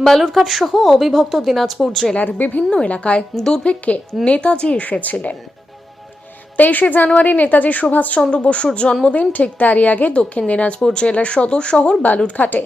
বালুরঘাট সহ অবিভক্ত দিনাজপুর জেলার বিভিন্ন এলাকায় দুর্ভিক্ষে নেতাজি এসেছিলেন। তেইশে জানুয়ারি নেতাজি সুভাষচন্দ্র বসুর জন্মদিন, ঠিক তারই আগে দক্ষিণ দিনাজপুর জেলার সদর শহর বালুরঘাটে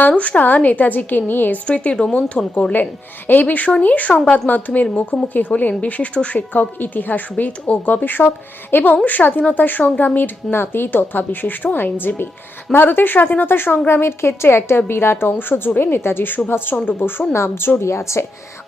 মানুষরা নেতাজিকে নিয়ে স্মৃতি রোমন্থন করলেন। এই বিষয় নিয়ে সংবাদ মাধ্যমের মুখোমুখি হলেন বিশিষ্ট শিক্ষক, ইতিহাসবিদ ও গবেষক এবং স্বাধীনতা সংগ্রামীর নাতি তথা বিশিষ্ট আইনজীবী। ভারতের স্বাধীনতা সংগ্রামের ক্ষেত্রে একটা বিরাট অংশ জুড়ে নেতাজি সুভাষচন্দ্র বসুর নাম জড়িয়ে আছে।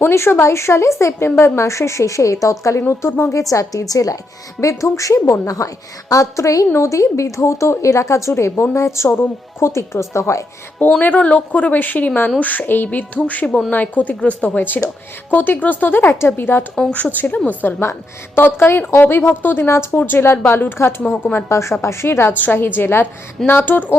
উনিশশো বাইশ সালে সেপ্টেম্বর মাসের শেষে তৎকালীন উত্তরবঙ্গের চারটি জেলায় বিধ্বংসী বন্যা হয়। আত্রেই নদী বিধৌত এলাকা জুড়ে বন্যায় চরম ক্ষতিগ্রস্ত হয়। পনেরো লক্ষেরও বেশি মানুষ এই বিধ্বংসী বন্যায় ক্ষতিগ্রস্ত হয়েছিল। ক্ষতিগ্রস্তদের একটা বিরাট অংশ ছিল মুসলমান। তৎকালীন অবিভক্ত দিনাজপুর জেলার বালুরঘাট মহকুমার পাশাপাশি রাজশাহী জেলার নাটোর ও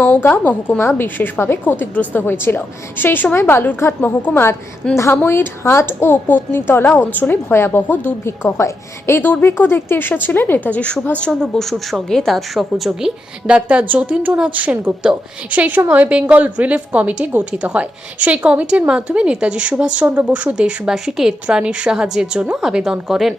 নওগাঁ মহকুমা বিশেষভাবে ক্ষতিগ্রস্ত হয়েছিল। সেই সময় বালুরঘাট মহকুমার ধামইর হাট ও পত্নীতলা অঞ্চলে ভয়াবহ দুর্ভিক্ষ হয়। এই দুর্ভিক্ষ দেখতে এসেছিলেন নেতাজি সুভাষচন্দ্র বসুর সঙ্গে তার সহযোগী ডাক্তার যতীন্দ্রনাথ সেনগুপ্ত। সেই সময় বেঙ্গল রিলিফ কমিটি গঠিত হয়। সেই কমিটির মাধ্যমে নেতাজি সুভাষচন্দ্র বসু দেশবাসীকে ত্রাণের সাহায্যের জন্য আবেদন করেন।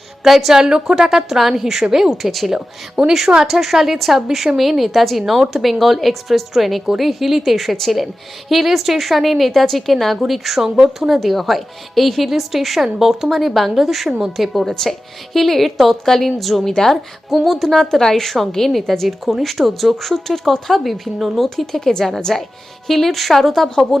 প্রায় চার লক্ষ টাকা ত্রাণ হিসেবে উঠেছিল। উনিশশো সালের ছাব্বিশে May Netaji north Bengal express ট্রেনে করে হিলিতে এসেছিলেন। হিলি স্টেশনে নেতাজিকে নাগরিক সংবর্ধনা দেওয়া হয়। এই হিলি স্টেশন বর্তমানে বাংলাদেশের মধ্যে পড়েছে। হিলের তৎকালীন জমিদার কুমুদনাথ রায়ের সঙ্গে নেতাজির ঘনিষ্ঠ যোগসূত্রের কথা বিভিন্ন নথি থেকে জানা যায়। হিলের সারদা ভবন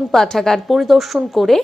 পাঠাগার পরিদর্শন করে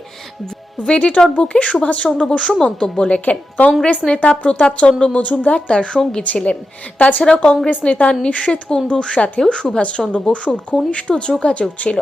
ভিডিটর বুকে সুভাষচন্দ্র বসু মন্তব্য লেখেন, কংগ্রেস নেতা প্রতাপ চন্দ্র মজুমদার তার সঙ্গী ছিলেন। তাছাড়াও কংগ্রেস নেতা নিশ্চিত কুণ্ডুর সাথেও সুভাষচন্দ্র বসুর ঘনিষ্ঠ যোগাযোগ ছিল।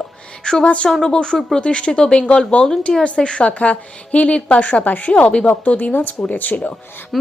সুভাষচন্দ্র বসুর প্রতিষ্ঠিত বেঙ্গল ভলেন্টিয়ার্সের শাখা হিলির পাশাপাশি অবিভক্ত দিনাজপুরে ছিল।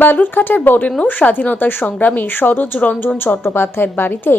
বালুরঘাটের বরেণ্য স্বাধীনতা সংগ্রামী সরোজ রঞ্জন চট্টোপাধ্যায়ের বাড়িতে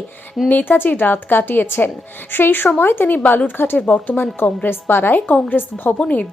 নেতাজি রাত কাটিয়েছেন। সেই সময় তিনি বালুরঘাটের বর্তমান কংগ্রেস পাড়ায় কংগ্রেস ভবনের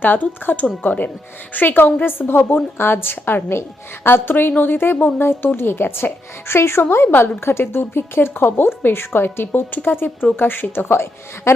দ্বারুদ্ঘাটন করেন। সেই কংগ্রেস ভবন আজ আর নেই। আত্রই নদীতে বন্যায় তলিয়ে গেছে। সেই সময় বালুরঘাটের দুর্ভিক্ষের খবর বেশ কয়েকটি পত্রিকাতে প্রকাশিত হয়।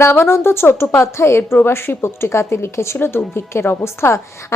রামানন্দ চট্টোপাধ্যায়ের প্রবাসী পত্রিকাতে লিখেছিল, দুর্ভিক্ষের অবস্থা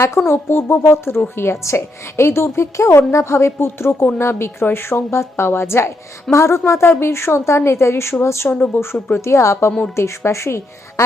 এখনও পূর্ববৎ রহিয়াছে। এই দুর্ভিক্ষে অন্যভাবে পুত্র কন্যা বিক্রয়ের সংবাদ পাওয়া যায়। ভারত মাতার বীর সন্তান নেতাজি সুভাষচন্দ্র বসুর প্রতি আপামর দেশবাসী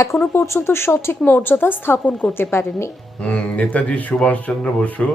এখনও পর্যন্ত সঠিক মর্যাদা স্থাপন করতে পারেনি নেতাজি সুভাষচন্দ্র বসু,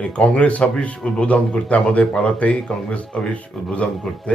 এই কংগ্রেস অফিস উদ্বোধন করতে আমাদের পাড়াতেই কংগ্রেস অফিস উদ্বোধন করতে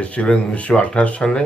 এসেছিলেন উনিশশো আঠাশ সালে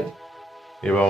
এবং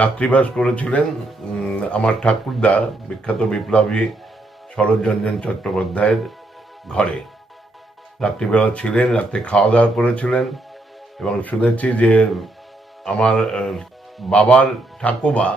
রাত্রিবাস করেছিলেন আমার ঠাকুরদা, বিখ্যাত বিপ্লবী শরৎরঞ্জন চট্টোপাধ্যায়ের ঘরে। রাত্রিবেলা ছিলেন, রাতে খাওয়া দাওয়া করেছিলেন এবং শুনেছি যে আমার বাবার ঠাকুমা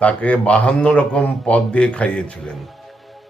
তাকে বাহান্ন রকম পদ দিয়ে খাইয়েছিলেন।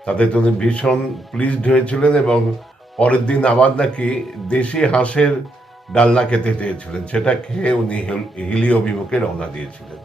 তাতে তিনি ভীষণ প্লিজড হয়েছিলেন এবং পরের দিন আবার নাকি দেশি হাঁসের ডালনা খেতে চেয়েছিলেন। সেটা খেয়ে উনি হিলি অভিমুখে রওনা দিয়েছিলেন।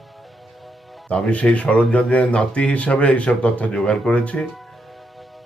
তো আমি সেই সরঞ্জনের নাতি হিসাবে এইসব তথ্য জোগাড় করেছি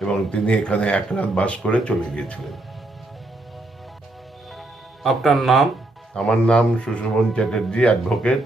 এবং তিনি এখানে এক রাত বাস করে চলে গিয়েছিলেন। আপনার নাম? আমার নাম Sushobhan Chatterjee advocate.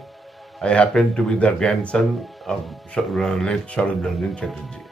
I happen to be the grandson of uh, late Shaurendra Chatterjee.